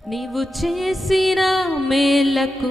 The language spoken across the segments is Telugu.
నీవు చేసిన మేలకు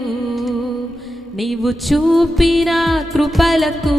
నీవు చూపిన కృపలకు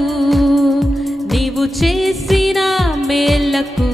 నీవు చేసిన మేలకు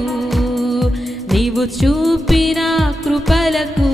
నీవు చూపిన కృపలకు.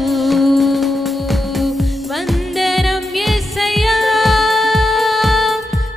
వందనం యేసయ్యా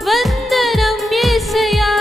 వందనం యేసయ్యా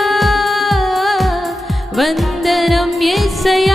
వందనం యేసయ్యా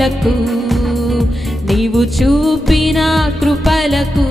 మేలకు నీవు చూపిన కృపలకు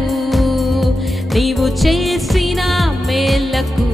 నీవు చేసిన మేలకు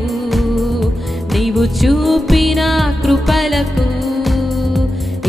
నీవు చూపిన కృపలకు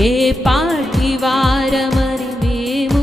ఏ పాటి వారమని మేము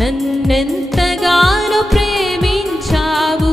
నన్నెంతగానో ప్రేమించావు.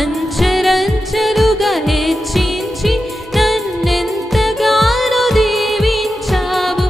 అంచరంచలుగా హెచ్చించి నన్నెంతగానో దీవించావు.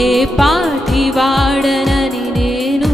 ఏ పా వాడనని నేను.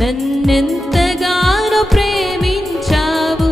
నన్నెంతగానో ప్రేమించావు.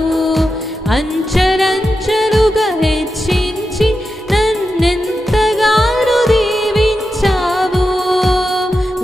అంచరంచలుగా హెచ్చించి నన్నెంతగానో దీవించావు.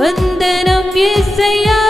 వందనం యేసయ్యా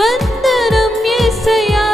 వందనం యేసయ్యా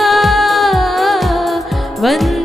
వంద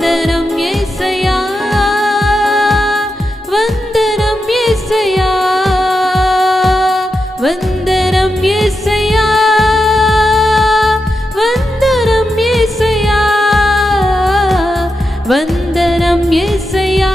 వందనం యేసయ్యా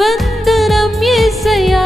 వందనం యేసయ్యా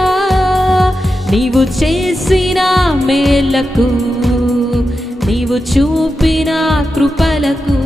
నీవు చేసిన మేలకు నీవు చూపిన కృపలకు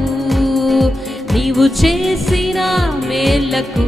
నీవు చేసిన మేలకు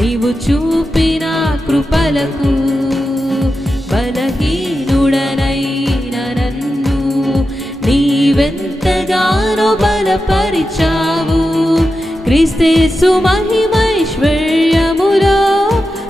నీవు చూపిన కృపలకు నీవెంతగానో క్రీస్తేసు మహిమైశ్వర్యములో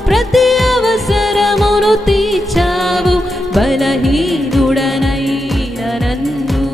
ప్రతి అవసరమును తీర్చావు. బలహీనుడనైన నన్ను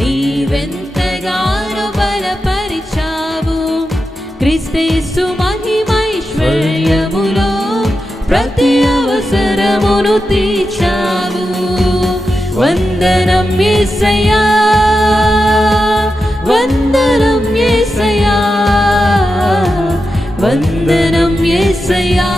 నీవెంతగానో బలపరిచావు. క్రీస్తేసు మహిమైశ్వర్యములో ప్రతి అవసరమును తీర్చావు. వందనం యేసయ్యా వందనం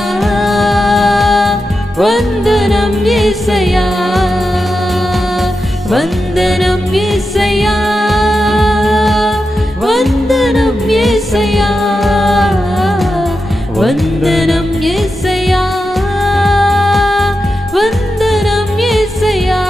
వందనం యేసయ్యా వందనం యేసయ్యా వందనం యేసయ్యా వందనం యేసయ్యా వందనం యేసయ్యా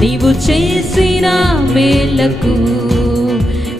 నీవు చేసిన మేలకు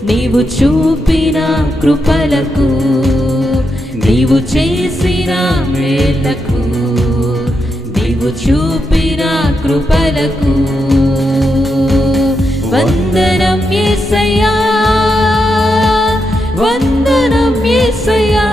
నీవు చూపిన కృపలకు నీవు చేసిన మేలకు నీవు చూపిన కృపలకు. వందనం ఏసయ్యా వందనం ఏసయ్యా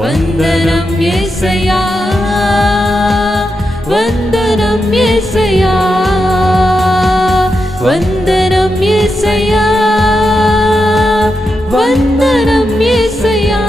వందనం ఏసయ్యా వందనం ఏసయ్యా వందనం ఏసయ్యా. வந்தனம் ஏசையா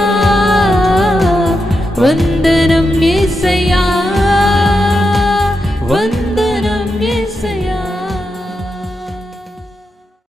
வந்தனம் ஏசையா வந்த